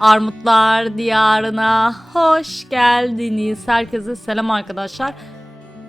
Armutlar diyarına hoş geldiniz. Herkese selam arkadaşlar.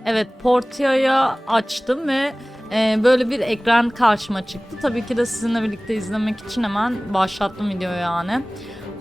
Evet Portia'yı açtım ve e, böyle bir ekran karşıma çıktı. Tabii ki de sizinle birlikte izlemek için hemen başlattım videoyu yani.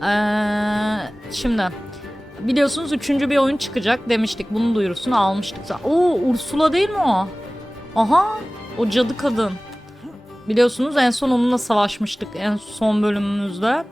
Ee, şimdi biliyorsunuz üçüncü bir oyun çıkacak demiştik. Bunun duyurusunu almıştık. Oo Ursula değil mi o? Aha o cadı kadın. Biliyorsunuz en son onunla savaşmıştık en son bölümümüzde.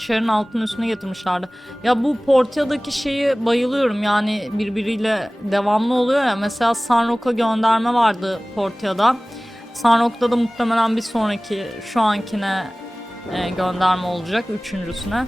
Şehrin altının üstüne getirmişlerdi. Ya bu Portia'daki şeyi bayılıyorum yani birbiriyle devamlı oluyor ya. Mesela Sanrok'a gönderme vardı Portia'da. Sanrok'ta da muhtemelen bir sonraki şu ankine e, gönderme olacak üçüncüsüne.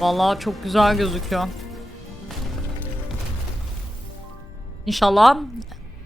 Vallahi çok güzel gözüküyor. İnşallah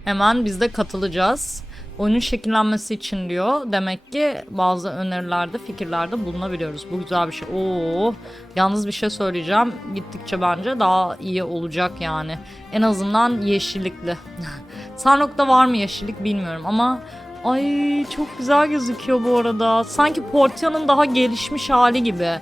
hemen biz de katılacağız. Oyunun şekillenmesi için diyor. Demek ki bazı önerilerde, fikirlerde bulunabiliyoruz. Bu güzel bir şey. Oo, yalnız bir şey söyleyeceğim. Gittikçe bence daha iyi olacak yani. En azından yeşillikli. Sarnok'ta var mı yeşillik bilmiyorum ama ay çok güzel gözüküyor bu arada. Sanki Portia'nın daha gelişmiş hali gibi.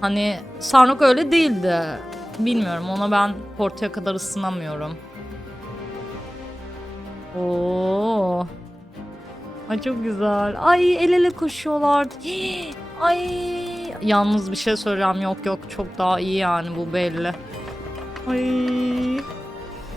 Hani Sarnok öyle değildi. Bilmiyorum ona ben Portia kadar ısınamıyorum. Oo. Ay çok güzel. Ay el ele koşuyorlar. Hii, Ay yalnız bir şey söyleyeceğim. Yok yok çok daha iyi yani bu belli. Ay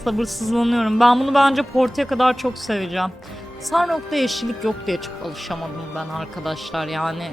sabırsızlanıyorum. Ben bunu bence Porta'ya kadar çok seveceğim. Sarnok'ta yeşillik yok diye çok alışamadım ben arkadaşlar yani.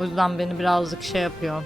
O yüzden beni birazcık şey yapıyor.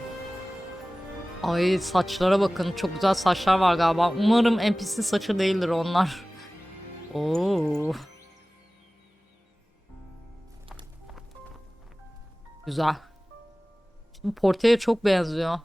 Ay saçlara bakın. Çok güzel saçlar var galiba. Umarım NPC saçı değildir onlar. Oo. Güzel. Şimdi Porte'ye çok benziyor.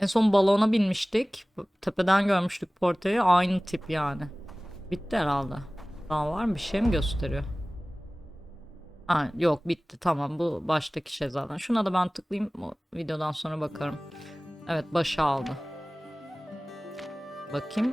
En son balona binmiştik. Tepeden görmüştük Porte'yi. Aynı tip yani. Bitti herhalde. Daha var mı? Bir şey mi gösteriyor? Ha, yok bitti tamam bu baştaki şey zaten. Şuna da ben tıklayayım o videodan sonra bakarım. Evet başı aldı. Bakayım.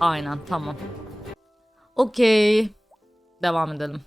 Aynen tamam. Okey. Devam edelim.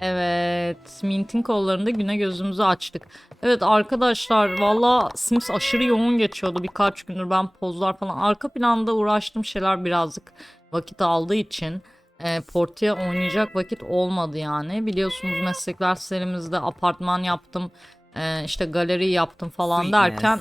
Evet. Mint'in kollarında güne gözümüzü açtık. Evet arkadaşlar valla Sims aşırı yoğun geçiyordu birkaç gündür ben pozlar falan. Arka planda uğraştığım şeyler birazcık vakit aldığı için e, Portia oynayacak vakit olmadı yani. Biliyorsunuz meslekler serimizde apartman yaptım. e, işte galeri yaptım falan derken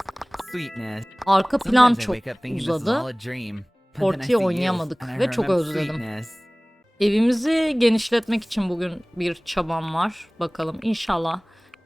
Sweetness. arka plan çok uzadı. you, oynayamadık ve çok özledim. sweetness. Evimizi genişletmek için bugün bir çabam var. Bakalım inşallah.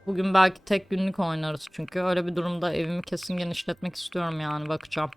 Bugün belki tek günlük oynarız çünkü öyle bir durumda evimi kesin genişletmek istiyorum yani bakacağım.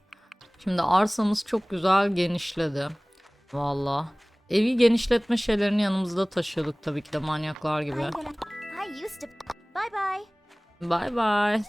Şimdi arsamız çok güzel genişledi. Valla. Evi genişletme şeylerini yanımızda taşıyorduk tabii ki de manyaklar gibi. Bye bye. Bye bye.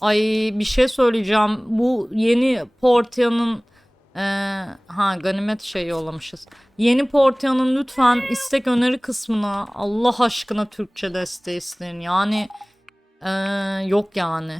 Ay bir şey söyleyeceğim. Bu yeni Portia'nın eee, ha ganimet şey yollamışız. Yeni Portia'nın lütfen istek öneri kısmına Allah aşkına Türkçe desteği isteyin. Yani eee, yok yani.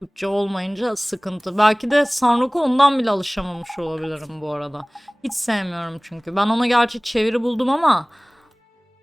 Türkçe olmayınca sıkıntı. Belki de Sanrok'a ondan bile alışamamış olabilirim bu arada. Hiç sevmiyorum çünkü. Ben ona gerçi çeviri buldum ama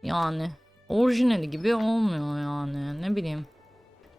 yani orijinali gibi olmuyor yani. Ne bileyim.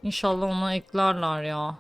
İnşallah onu eklerler ya.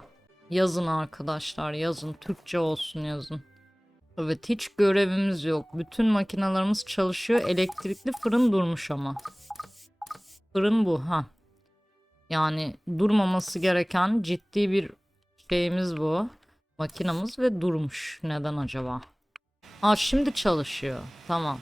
Yazın arkadaşlar yazın. Türkçe olsun yazın. Evet hiç görevimiz yok. Bütün makinalarımız çalışıyor. Elektrikli fırın durmuş ama. Fırın bu ha. Yani durmaması gereken ciddi bir şeyimiz bu. Makinamız ve durmuş. Neden acaba? Aa şimdi çalışıyor. Tamam.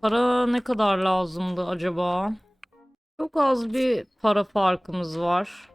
Para ne kadar lazımdı acaba? Çok az bir para farkımız var.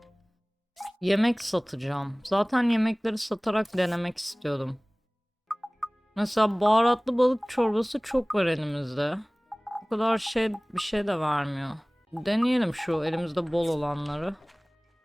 Yemek satacağım. Zaten yemekleri satarak denemek istiyordum. Mesela baharatlı balık çorbası çok var elimizde. O kadar şey bir şey de vermiyor. Deneyelim şu elimizde bol olanları.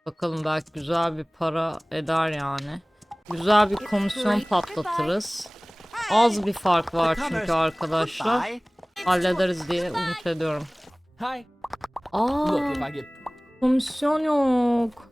Bakalım belki güzel bir para eder yani. Güzel bir komisyon patlatırız. Az bir fark var çünkü arkadaşlar. Hallederiz diye umut ediyorum. Hi. Aa, komisyon yok.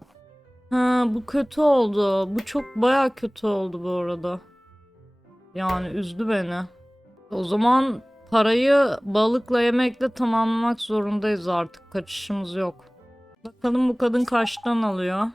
Ha, bu kötü oldu. Bu çok baya kötü oldu bu arada. Yani üzdü beni. O zaman parayı balıkla yemekle tamamlamak zorundayız artık. Kaçışımız yok. Bakalım bu kadın kaçtan alıyor?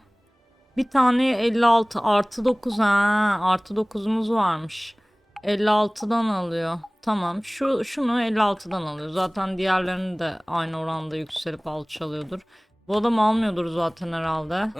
Bir tane 56 artı 9 ha artı 9'umuz varmış. 56'dan alıyor. Tamam şu şunu 56'dan alıyor. Zaten diğerlerini de aynı oranda yükselip alçalıyordur. Bu adam almıyordur zaten herhalde.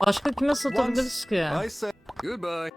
Başka kime satabiliriz ki?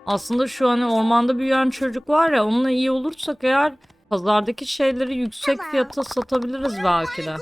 Aslında şu hani ormanda büyüyen çocuk var ya onunla iyi olursak eğer pazardaki şeyleri yüksek fiyata satabiliriz belki de.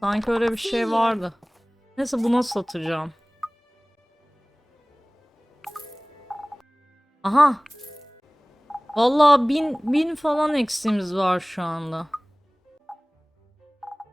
Sanki öyle bir şey vardı. Neyse buna satacağım. Aha. Vallahi bin, bin falan eksiğimiz var şu anda.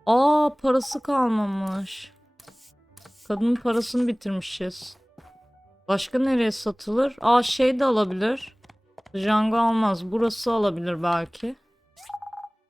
Aa parası kalmamış. Kadının parasını bitirmişiz. Başka nereye satılır? Aa şey de alabilir. Django almaz. Burası alabilir belki.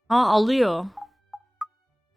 Ha alıyor.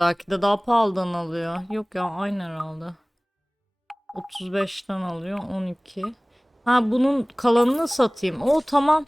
Belki de daha pahalıdan alıyor. Yok ya aynı herhalde. 35'ten alıyor. 12. Ha bunun kalanını satayım. O tamam.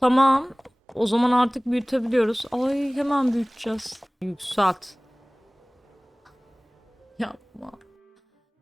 Tamam. O zaman artık büyütebiliyoruz. Ay hemen büyüteceğiz. Yükselt. Yapma.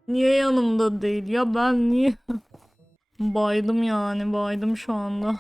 Niye yanımda değil? Ya ben niye? baydım yani. Baydım şu anda.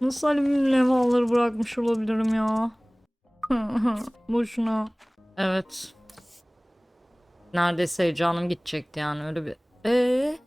Nasıl alüminyum levhaları bırakmış olabilirim ya? Boşuna. Evet. Neredeyse heyecanım gidecekti yani öyle bir. Ee?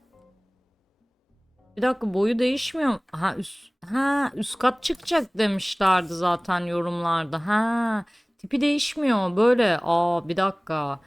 Bir dakika boyu değişmiyor. Ha üst ha üst kat çıkacak demişlerdi zaten yorumlarda. Ha tipi değişmiyor böyle. Aa bir dakika.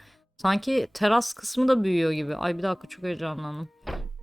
Sanki teras kısmı da büyüyor gibi. Ay bir dakika çok heyecanlandım.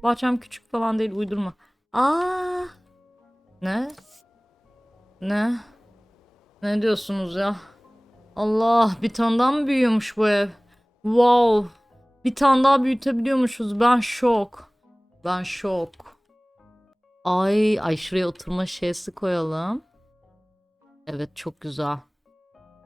Bahçem küçük falan değil uydurma. Aa. Ne? Ne? Ne diyorsunuz ya? Allah bir tane daha mı büyüyormuş bu ev? Wow. Bir tane daha büyütebiliyormuşuz. Ben şok. Ben şok. Ay, ay şuraya oturma şeysi koyalım. Evet çok güzel.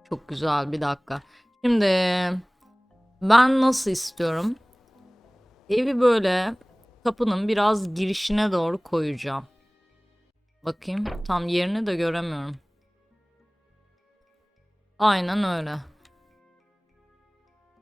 Çok güzel bir dakika. Şimdi ben nasıl istiyorum? Evi böyle kapının biraz girişine doğru koyacağım. Bakayım tam yerini de göremiyorum. Aynen öyle.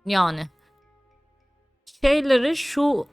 Yani şeyleri şu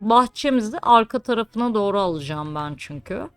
bahçemizde arka tarafına doğru alacağım ben çünkü.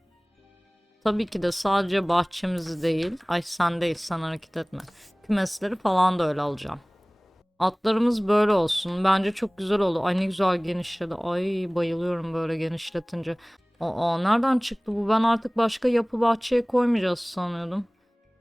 Tabii ki de sadece bahçemizi değil. Ay sen değil sen hareket etme. Kümesleri falan da öyle alacağım. Atlarımız böyle olsun. Bence çok güzel oldu. Ay ne güzel genişledi. Ay bayılıyorum böyle genişletince. Aa nereden çıktı bu? Ben artık başka yapı bahçeye koymayacağız sanıyordum.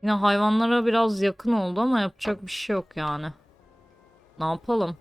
Yine hayvanlara biraz yakın oldu ama yapacak bir şey yok yani. Ne yapalım?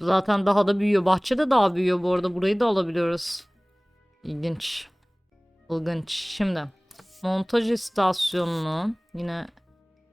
Zaten daha da büyüyor. Bahçede daha büyüyor bu arada. Burayı da alabiliyoruz. İlginç. İlginç. Şimdi montaj istasyonunu yine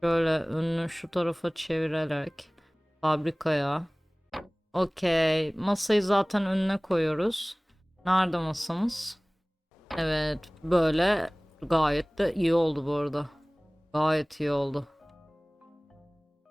şöyle önünü şu tarafa çevirerek fabrikaya. Okey. Masayı zaten önüne koyuyoruz. Nerede masamız? Evet. Böyle gayet de iyi oldu bu arada. Gayet iyi oldu.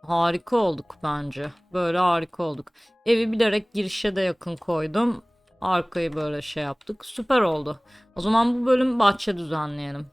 Harika olduk bence. Böyle harika olduk. Evi bilerek girişe de yakın koydum. Arkayı böyle şey yaptık. Süper oldu. O zaman bu bölüm bahçe düzenleyelim.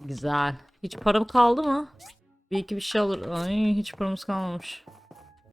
Güzel. Hiç param kaldı mı? Bir iki bir şey alır. Ay hiç paramız kalmamış.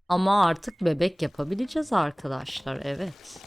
Ama artık bebek yapabileceğiz arkadaşlar. Evet.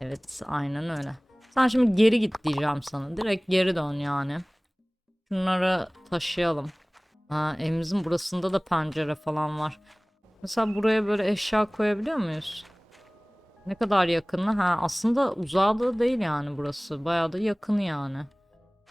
Evet aynen öyle. Sen şimdi geri git diyeceğim sana. Direkt geri dön yani. Şunları taşıyalım. Ha, evimizin burasında da pencere falan var. Mesela buraya böyle eşya koyabiliyor muyuz? Ne kadar yakını? Ha, aslında uzağı da değil yani burası. Bayağı da yakın yani.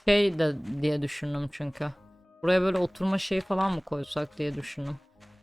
Şey de diye düşündüm çünkü. Buraya böyle oturma şeyi falan mı koysak diye düşündüm.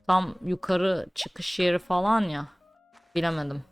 Tam yukarı çıkış yeri falan ya. Bilemedim.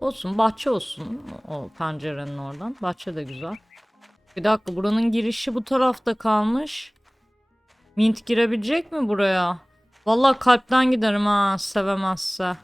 Olsun bahçe olsun o pencerenin oradan. Bahçe de güzel. Bir dakika buranın girişi bu tarafta kalmış. Mint girebilecek mi buraya? Vallahi kalpten giderim ha sevemezse.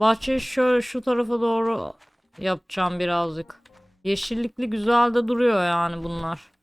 Bahçeyi şöyle şu tarafa doğru yapacağım birazcık. Yeşillikli güzel de duruyor yani bunlar.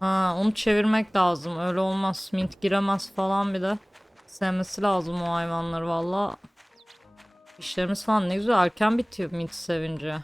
Ha, onu çevirmek lazım. Öyle olmaz. Mint giremez falan bir de. Sevmesi lazım o hayvanları valla. İşlerimiz falan ne güzel erken bitiyor mint sevince.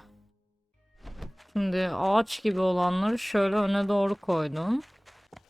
Şimdi ağaç gibi olanları şöyle öne doğru koydum.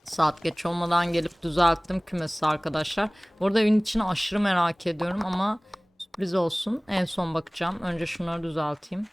Saat geç olmadan gelip düzelttim kümesi arkadaşlar. Burada evin içini aşırı merak ediyorum ama sürpriz olsun. En son bakacağım. Önce şunları düzelteyim.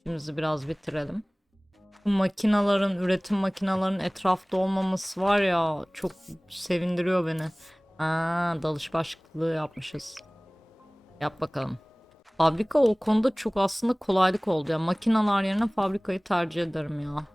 İşimizi biraz bitirelim. Bu makinaların, üretim makinaların etrafta olmaması var ya çok sevindiriyor beni. Aa, dalış başlıklığı yapmışız. Yap bakalım. Fabrika o konuda çok aslında kolaylık oldu ya. Makinalar yerine fabrikayı tercih ederim ya.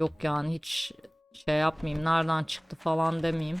Yok yani hiç şey yapmayayım. Nereden çıktı falan demeyeyim.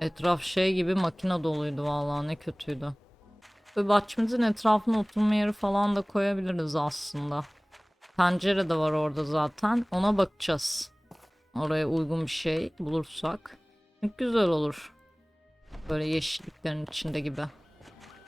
Etraf şey gibi makina doluydu vallahi ne kötüydü. Ve bahçemizin etrafına oturma yeri falan da koyabiliriz aslında. Pencere de var orada zaten. Ona bakacağız. Oraya uygun bir şey bulursak. Çok güzel olur. Böyle yeşilliklerin içinde gibi.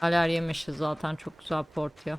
Aler yemişiz zaten çok güzel portya.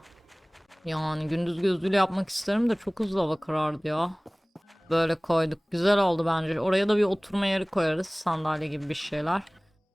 Yani gündüz gözlüğüyle yapmak isterim de çok hızlı hava karardı ya. Böyle koyduk. Güzel oldu bence. Oraya da bir oturma yeri koyarız. Sandalye gibi bir şeyler.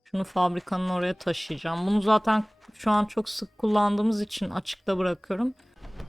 Şunu fabrikanın oraya taşıyacağım. Bunu zaten şu an çok sık kullandığımız için açıkta bırakıyorum.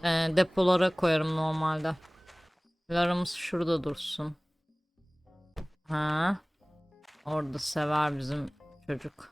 Ee, depolara koyarım normalde. Larımız şurada dursun. Ha. Orada sever bizim çocuk.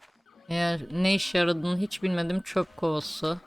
Eğer ne işe yaradığını hiç bilmedim çöp kovası.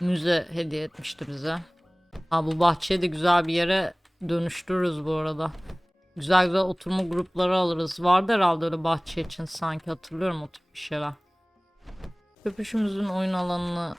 Müze hediye etmişti bize. Ha bu bahçeyi de güzel bir yere dönüştürürüz bu arada. Güzel güzel oturma grupları alırız. Vardı herhalde öyle bahçe için sanki hatırlıyorum o tip bir şeyler. Köpüşümüzün oyun alanını...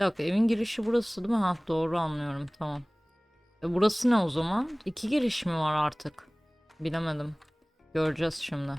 Bir evin girişi burası değil mi? Ha doğru anlıyorum tamam. E, burası ne o zaman? İki giriş mi var artık? Bilemedim. Göreceğiz şimdi.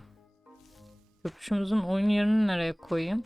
Köpüşümüzün oyun yerini nereye koyayım?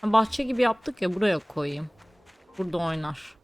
Ha, bahçe gibi yaptık ya buraya koyayım. Burada oynar.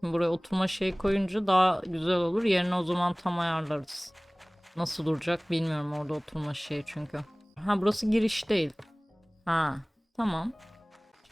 Şimdi buraya oturma şeyi koyunca daha güzel olur. Yerine o zaman tam ayarlarız. Nasıl duracak bilmiyorum orada oturma şeyi çünkü. Ha burası giriş değil. Ha tamam.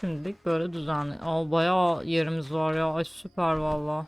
Şimdilik böyle düzenli. Aa bayağı yerimiz var ya. Ay süper valla.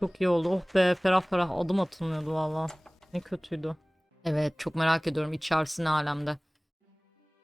Çok iyi oldu. Oh be ferah ferah adım atılmıyordu valla. Ne kötüydü. Evet çok merak ediyorum içerisi ne alemde.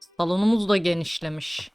Salonumuz da genişlemiş.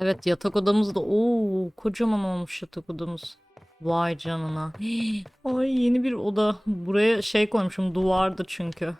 Evet yatak odamız da ooo kocaman olmuş yatak odamız. Vay canına. Ay yeni bir oda. Buraya şey koymuşum duvardı çünkü.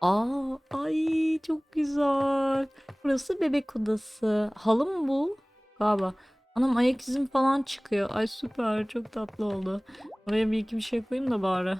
Aa ay çok güzel. Burası bebek odası. Halı mı bu? Galiba. Anam ayak izim falan çıkıyor. Ay süper çok tatlı oldu. Oraya bir iki bir şey koyayım da bari.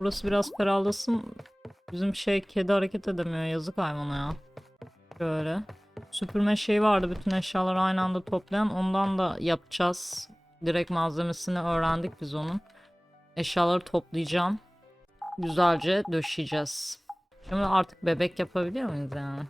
Burası biraz ferahlasın. Bizim şey kedi hareket edemiyor. Yazık hayvana ya. Şöyle. Süpürme şeyi vardı bütün eşyaları aynı anda toplayan. Ondan da yapacağız. Direkt malzemesini öğrendik biz onun. Eşyaları toplayacağım. Güzelce döşeyeceğiz. Şimdi artık bebek yapabiliyor muyuz yani?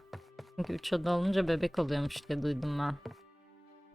Çünkü 3 adı alınca bebek oluyormuş diye duydum ben.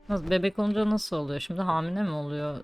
Nasıl, bebek olunca nasıl oluyor? Şimdi hamile mi oluyor?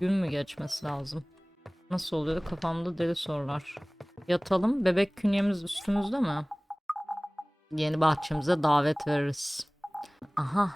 Gün mü geçmesi lazım? Nasıl oluyor? Kafamda deli sorular. Yatalım. Bebek künyemiz üstümüzde mi? Yeni bahçemize davet veririz. Aha.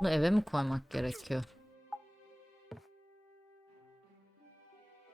Bunu eve mi koymak gerekiyor?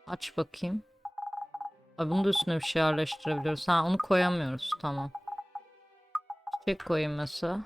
Aç bakayım. Ay bunu da üstüne bir şey yerleştirebiliyoruz. Ha onu koyamıyoruz. Tamam. Çiçek mesela.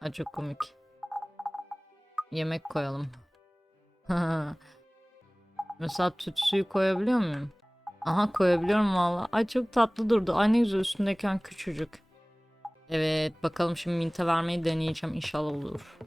Ay çok komik. Yemek koyalım. mesela tütsüyü koyabiliyor muyum? Aha koyabiliyorum valla. Ay çok tatlı durdu. Ay ne güzel üstündeyken küçücük. Evet bakalım şimdi minte vermeyi deneyeceğim. İnşallah olur.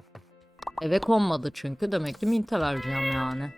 Eve konmadı çünkü. Demek ki minte vereceğim yani.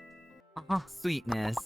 Aha. Sweetness.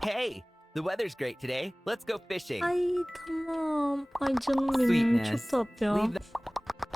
Hey, the weather's great today. Let's go fishing. Ay tamam. Ay canım benim. Sweetness. Çok tatlı ya. Leave the-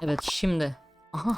Evet şimdi. Aha.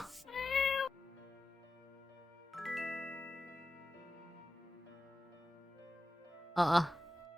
Aa.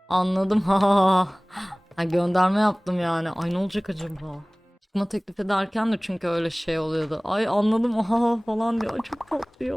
Anladım. Ha. ha gönderme yaptım yani. Ay ne olacak acaba? Çıkma teklif ederken de çünkü öyle şey oluyordu. Ay anladım aha falan diyor. Ay çok tatlı ya.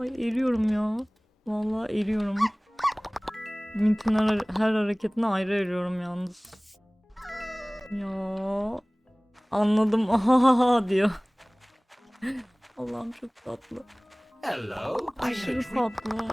Ay eriyorum ya. Vallahi eriyorum. Mint'in her, her hareketine ayrı eriyorum yalnız. Ya. Anladım. Ahaha diyor. Allah'ım çok tatlı. Hello. Aşırı tatlı.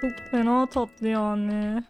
Çok fena tatlı yani.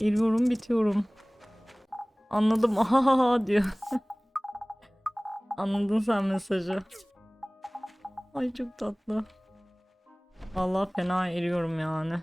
Eriyorum bitiyorum. Anladım. Ahaha diyor. Anladın sen mesajı. Ay çok tatlı. Vallahi fena eriyorum yani.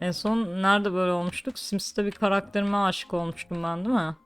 En son nerede böyle olmuştuk? Sims'te bir karakterime aşık olmuştum ben değil mi?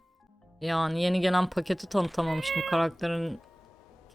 Yani yeni gelen paketi tanıtamamıştım karakterin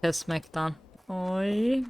kesmekten. Oy.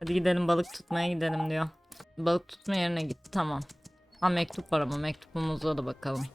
Hadi gidelim balık tutmaya gidelim diyor. Balık tutma yerine gitti tamam. Ha mektup var ama mektubumuza da bakalım.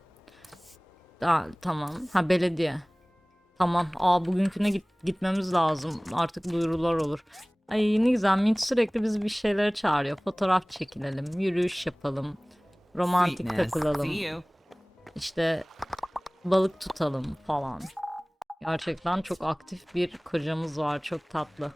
Ha, tamam. Ha belediye. Tamam. Aa bugünküne git gitmemiz lazım. Artık duyurular olur. Ay ne güzel. Mint sürekli bizi bir şeylere çağırıyor. Fotoğraf çekilelim, yürüyüş yapalım, romantik Sweetness. takılalım, işte balık tutalım falan. Gerçekten çok aktif bir kocamız var. Çok tatlı.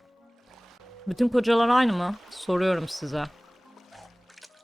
Bütün kocalar aynı mı? Soruyorum size.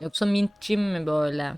Yoksa mintcim mi böyle?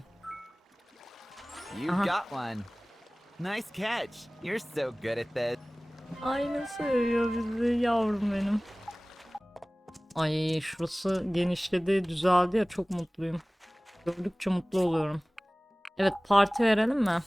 You got one. Nice catch. You're so good at this. Aynı seviyor bizi yavrum benim. Ay şurası genişledi, düzeldi ya çok mutluyum. Gördükçe mutlu oluyorum. Evet parti verelim mi?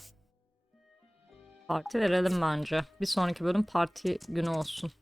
Parti verelim bence. Bir sonraki bölüm parti günü olsun.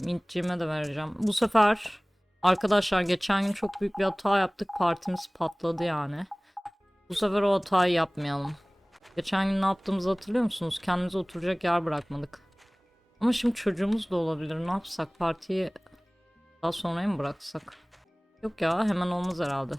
Mintciğime de vereceğim. Bu sefer arkadaşlar geçen gün çok büyük bir hata yaptık. Partimiz patladı yani. Bu sefer o hatayı yapmayalım. Geçen gün ne yaptığımızı hatırlıyor musunuz? Kendimize oturacak yer bırakmadık. Ama şimdi çocuğumuz da olabilir. Ne yapsak? Partiyi daha sonraya mı bıraksak? Yok ya hemen olmaz herhalde.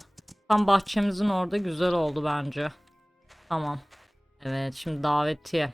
Tam bahçemizin orada güzel oldu bence. Tamam. Evet şimdi davetiye.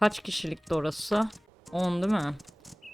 Kaç kişilikti orası? 10 değil mi?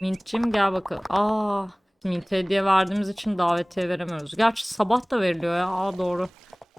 Mint'cim gel bakalım. Aa, Mint'e hediye verdiğimiz için davetiye veremiyoruz. Gerçi sabah da veriliyor ya. Aa doğru.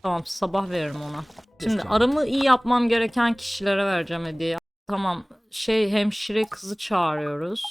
Tamam sabah veririm ona. Şimdi aramı iyi yapmam gereken kişilere vereceğim hediye. Tamam. Şey hemşire kızı çağırıyoruz.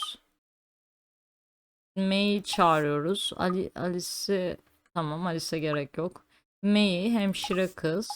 May'i çağırıyoruz. Ali Alice'i tamam Alice'e gerek yok. May'i hemşire kız.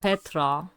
Petra.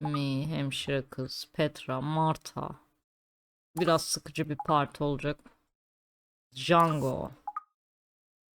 May hemşire kız. Petra, Marta. Biraz sıkıcı bir parti olacak. Django.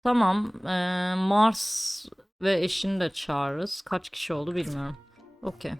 Tamam. eee, Mars ve eşini de çağırırız. Kaç kişi oldu bilmiyorum. Okey.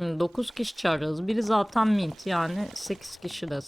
Şimdi 9 kişi çağıracağız. Biri zaten Mint yani 8 kişi de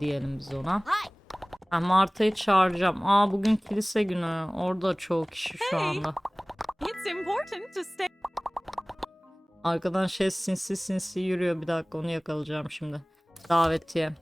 diyelim biz ona. Ha, Marta'yı çağıracağım. Aa bugün kilise günü. Orada çoğu kişi şu anda. It's important to stay. Arkadan şey sinsi sinsi yürüyor. Bir dakika onu yakalayacağım şimdi. Davetiye.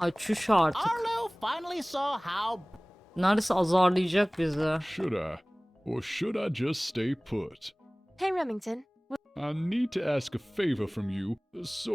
Ay çüş artık. Arlo finally saw how Neredeyse azarlayacak bizi. Should I? Or should I just stay put? Hey, Remington. I need to ask a favor from you. So,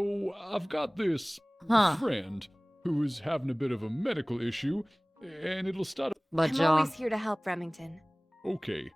I've got this Huh. friend who is having a bit of a medical issue, and it'll start. I'm Bacağı. always here to help, Remington. Okay,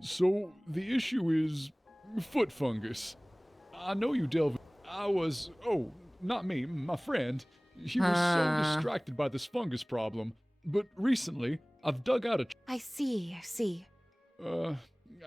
so the issue is foot fungus. I know you delve. I was. Oh, not me, my friend. He was so distracted by this fungus problem. But recently, I've dug out a I see, I see. Uh,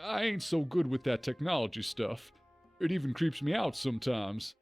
I ain't so good with that technology stuff. It even creeps me out sometimes.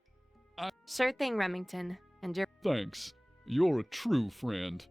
Sure thing, Remington. And you're Thanks. You're a true friend.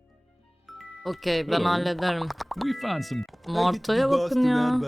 Okey ben Hello. hallederim. We find some Marta'ya bakın ya.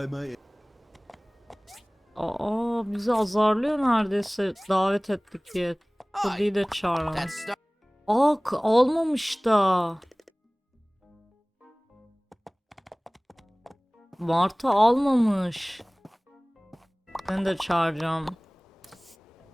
Aa bizi azarlıyor neredeyse davet ettik diye. Cody'yi de çağıralım. Aa k- almamış da. Marta almamış. Ben de çağıracağım.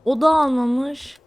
O da almamış.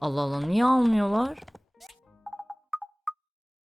Allah Allah niye almıyorlar?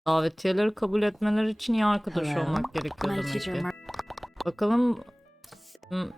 Davetiyeleri kabul etmeleri için iyi arkadaş Hello. olmak gerekiyor demek ki. Bakalım. Hmm.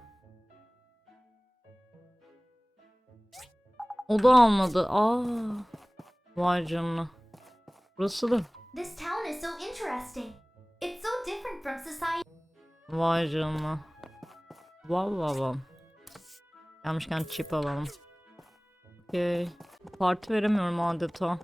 O da almadı. Aa. Vay canına. Burası da. This town is so interesting. It's so different from society. Vay canına. Vav vav vav. Gelmişken çip alalım. Okey. Parti veremiyorum adeta.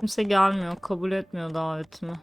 Kimse gelmiyor. Kabul etmiyor davetimi.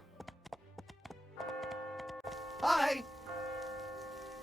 Hi!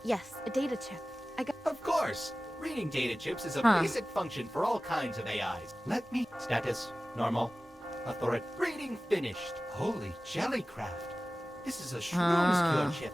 Yes, a data chip. I got Of course! Reading data chips is a Huh. basic function for all kinds of AIs. Let me. Status. Normal. Authority. Reading finished. Holy jellycraft. This is a shrooms skill Ah. chip.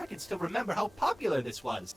I can still remember how popular this was.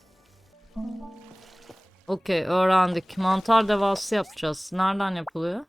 Okey öğrendik. Mantar devası yapacağız. Nereden yapılıyor?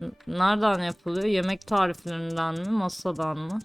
N- Nereden yapılıyor? Yemek tariflerinden mi? Masadan mı?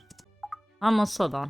Ha masadan.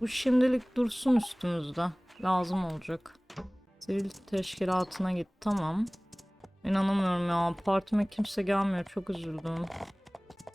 Bu şimdilik dursun üstümüzde. Lazım olacak. Sivil teşkilatına git. Tamam. İnanamıyorum ya. Partime kimse gelmiyor. Çok üzüldüm.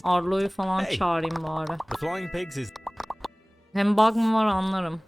Arlo'yu falan Hey. çağırayım bari. Hem bug mı var anlarım.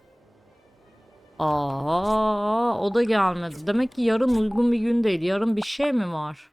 Aa, o da gelmedi. Demek ki yarın uygun bir gün değil. Yarın bir şey mi var?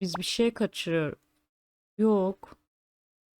Biz bir şey kaçırıyoruz. Yok.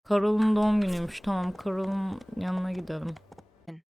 Carol'ın doğum günüymüş. Tamam, Carol'ın yanına gidelim.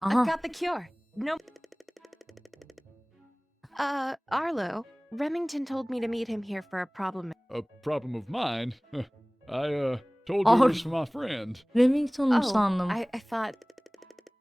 Aha. I've got the cure. No. Uh, Arlo, Remington told me to meet him here for a problem. A problem of mine? I, uh, told you it was my friend. Remington'u Oh, sandım. I, I thought.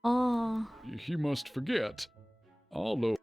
Aa, He must forget. Although.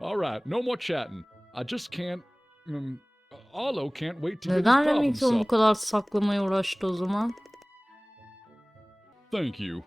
All right, no more chatting. I just can't. Um, Arlo can't wait to get neden Remington bu kadar saklamaya uğraştı o zaman? Thank you.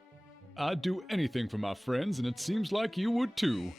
I'd do anything for my friends, and it seems like you would too.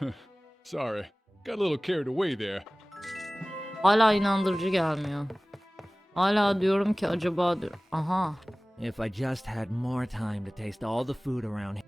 Sorry, got a little carried away there. Hala inandırıcı gelmiyor. Hala diyorum ki acaba diyor. Aha. If I just had more time to taste all the food around here.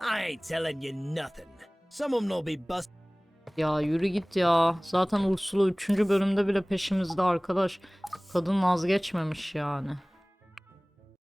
I ain't telling you nothing. Some of 'em'll be bust. Ya yürü git ya. Zaten Ursula 3. bölümde bile peşimizde arkadaş. Kadın vazgeçmemiş yani.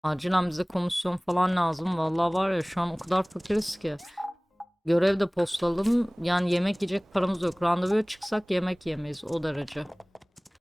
Acilen bize komisyon falan lazım. Vallahi var ya şu an o kadar fakiriz ki. Görev de postaladım. Yani yemek yiyecek paramız yok. Randevuya çıksak yemek yemeyiz o derece.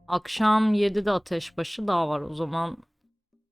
Akşam 7'de ateşbaşı daha var. O zaman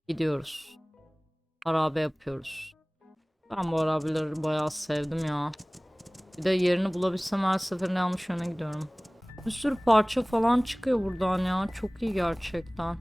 gidiyoruz. Harabe yapıyoruz. Ben bu harabeleri bayağı sevdim ya. Bir de yerini bulabilsem her seferinde yanlış yöne gidiyorum. Bir sürü parça falan çıkıyor buradan ya. Çok iyi gerçekten.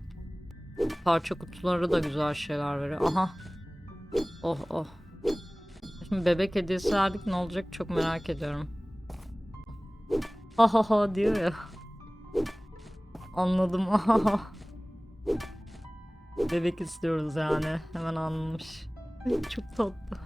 Parça kutuları da güzel şeyler veriyor. Aha. Oh oh. Şimdi bebek hediyesi verdik ne olacak çok merak ediyorum. Ha ha ha diyor ya. Anladım. Bebek istiyoruz yani. Hemen anlamış. Çok tatlı.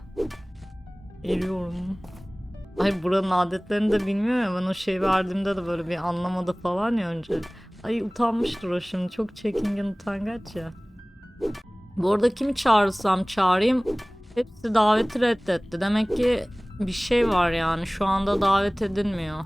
Eriyorum. Ay buranın adetlerini de bilmiyor ya ben o şey verdiğimde de böyle bir anlamadı falan ya önce. Ay utanmıştır o şimdi çok çekingen utangaç ya. Bu arada kimi çağırsam çağırayım hepsi daveti reddetti. Demek ki bir şey var yani şu anda davet edilmiyor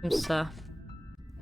kimse.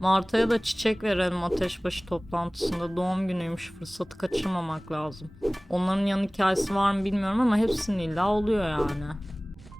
Marta'ya da çiçek verelim ateşbaşı toplantısında. Doğum günüymüş fırsatı kaçırmamak lazım. Onların yan hikayesi var mı bilmiyorum ama hepsinin illa oluyor yani.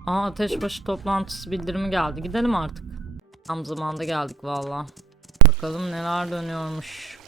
Aa ateşbaşı toplantısı bildirimi geldi. Gidelim artık. Tam zamanda geldik valla. Bakalım neler dönüyormuş.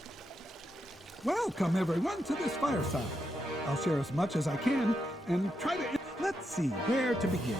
Welcome, everyone, to this fireside. I'll share as much as I can and try to. Let's see where to begin.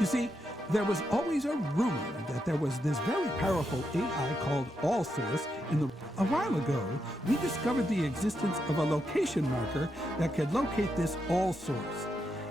You see, there was always a rumor that there was this very powerful AI called All Source in the. A while ago, we discovered the existence of a location marker that could locate this All Source.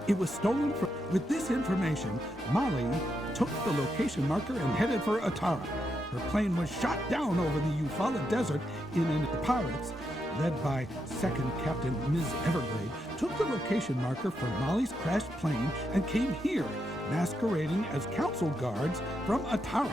It was stolen from. With this information, Molly took the location marker and headed for Atara. Her plane was shot down over the Eufaula Desert in an pirates, led by Second Captain Ms. Everglade, took the location marker from Molly's crashed plane and came here, masquerading as council guards from Atara.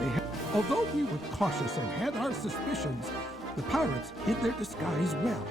They had, although we were cautious and had our suspicions, the pirates hid their disguise well.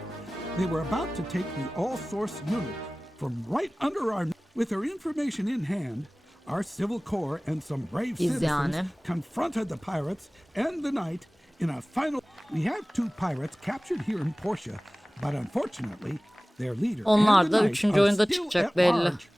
They were about to take the All Source unit from right under our. With her information in hand, our civil corps and some brave citizens confronted the pirates and the knight in a final. We have two pirates captured here in Portia, but unfortunately, their leader Onlar and the da knight are still at belli. large.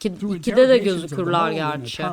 İki, ikide de gözükürler gerçi.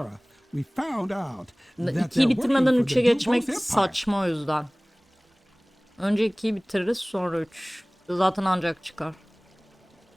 İkiyi bitirmeden üçe geçmek saçma o yüzden. Önce ikiyi bitiririz sonra üç. Zaten ancak çıkar.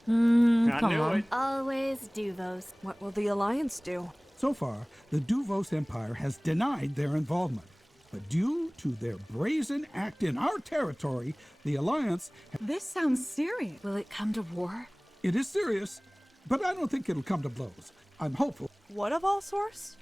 Hmm, tamam. Always Duvos. What will the Alliance do? So far, the Duvos Empire has denied their involvement. But due to their brazen act in our territory, the Alliance, This sounds serious. Will it come to war? it is serious, but I don't think it'll come to blows. I'm hopeful. What of all source?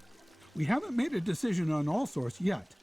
We haven't made a decision on all source yet.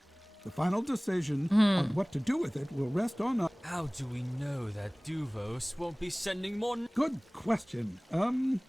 The final decision on what to do with it will rest on a How do we know that Duvos won't be sending more? good question. Um,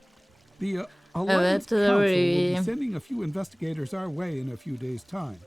the uh, Alliance Evet, Council will be sending a few investigators our way in a few days' time.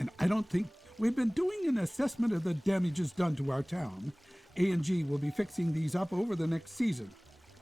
And I don't think we've been doing an assessment of the damages done to our town, A&G will be fixing these up over the next season,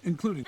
including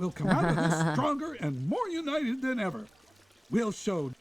We'll come out of this stronger and more united than ever. We'll show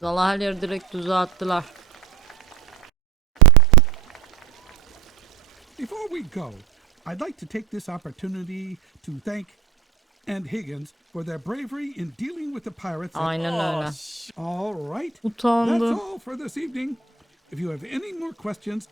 Valla her yeri direkt düzelttiler. Before we go, I'd like to take this opportunity to thank and Higgins for their bravery in dealing with the pirates. at- Aynen öyle. All right. Utandı. That's all for this evening. If you have any more questions,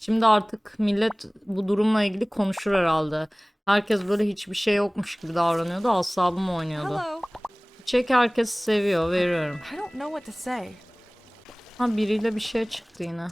Şimdi artık millet bu durumla ilgili konuşur herhalde. Herkes böyle hiçbir şey yokmuş gibi davranıyordu. Asabım oynuyordu. Hello. Çek herkes seviyor. Veriyorum. I don't know what to say. Ha biriyle bir şey çıktı yine.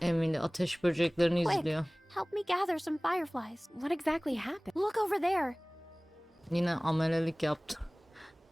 Emily ateş böceklerini Quick. izliyor. Help me gather some fireflies. What exactly happened? Look over there. Yine amelelik yaptı.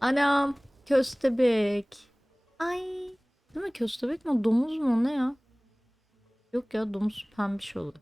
Anam köstebek. Ay. Değil mi köstebek mi? Domuz mu? o Ne ya? Yok ya domuz pembiş olur.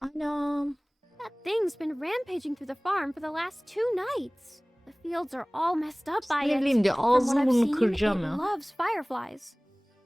Anam. That thing's been rampaging through the farm for the last two nights. The fields are all messed up by it. bileyim diye ağzını burnunu kıracağım it ya. loves fireflies.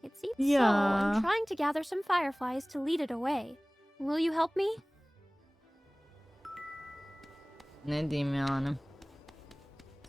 It seems so. Yeah. I'm trying to gather some fireflies to lead it away. Will you help me? Ne diyeyim yani.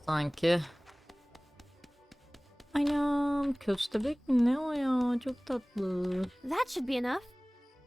Sanki. Anam köstebek mi ne o ya çok tatlı. That should be enough.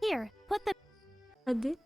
Here, put the Hadi.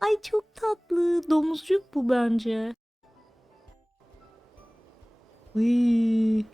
Ay çok tatlı. Domuzcuk bu bence. Uy.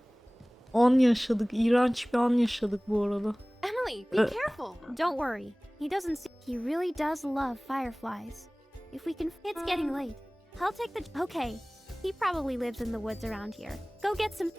An yaşadık. İğrenç bir an yaşadık bu arada. Emily, be careful. Don't worry. He doesn't see. He really does love fireflies. If we can. It's getting late. I'll take the. Okay. He probably lives in the woods around here. Go get some.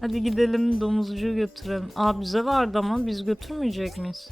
Hadi gidelim domuzcuğu götürelim. Aa bize vardı ama biz götürmeyecek miyiz?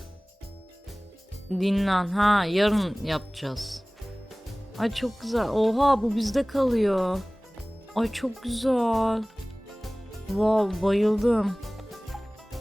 Dinlen. Ha yarın yapacağız. Ay çok güzel. Oha bu bizde kalıyor. Ay çok güzel. Wow bayıldım.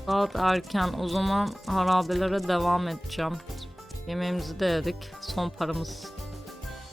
Saat erken. O zaman harabelere devam edeceğim. Yemeğimizi de yedik. Son paramız.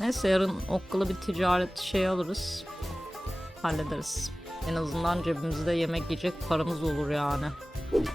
Neyse yarın okula bir ticaret şey alırız. Hallederiz. En azından cebimizde yemek yiyecek paramız olur yani.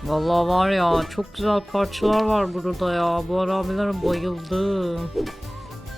Vallahi var ya çok güzel parçalar var burada ya. Bu arabilere bayıldım.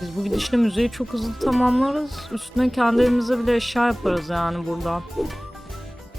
Biz bu gidişle müzeyi çok hızlı tamamlarız. Üstüne kendi evimize bile eşya yaparız yani buradan.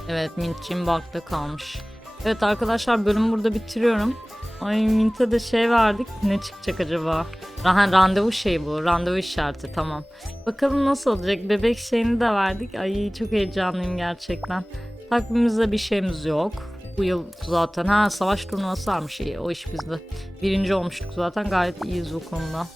Evet Mint'ciğim bakta kalmış. Evet arkadaşlar bölümü burada bitiriyorum. Ay Mint'e de şey verdik. Ne çıkacak acaba? Ha, randevu şey bu. Randevu işareti tamam. Bakalım nasıl olacak. Bebek şeyini de verdik. Ay çok heyecanlıyım gerçekten. Takvimimizde bir şeyimiz yok. Bu yıl zaten ha savaş turnuvası varmış iyi o iş bizde. Birinci olmuştuk zaten gayet iyiyiz bu konuda.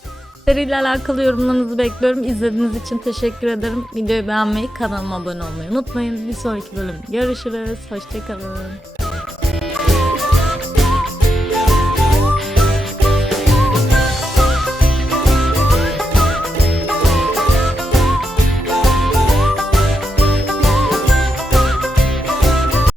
Seriyle alakalı yorumlarınızı bekliyorum. İzlediğiniz için teşekkür ederim. Videoyu beğenmeyi, kanalıma abone olmayı unutmayın. Bir sonraki bölüm görüşürüz. Hoşçakalın.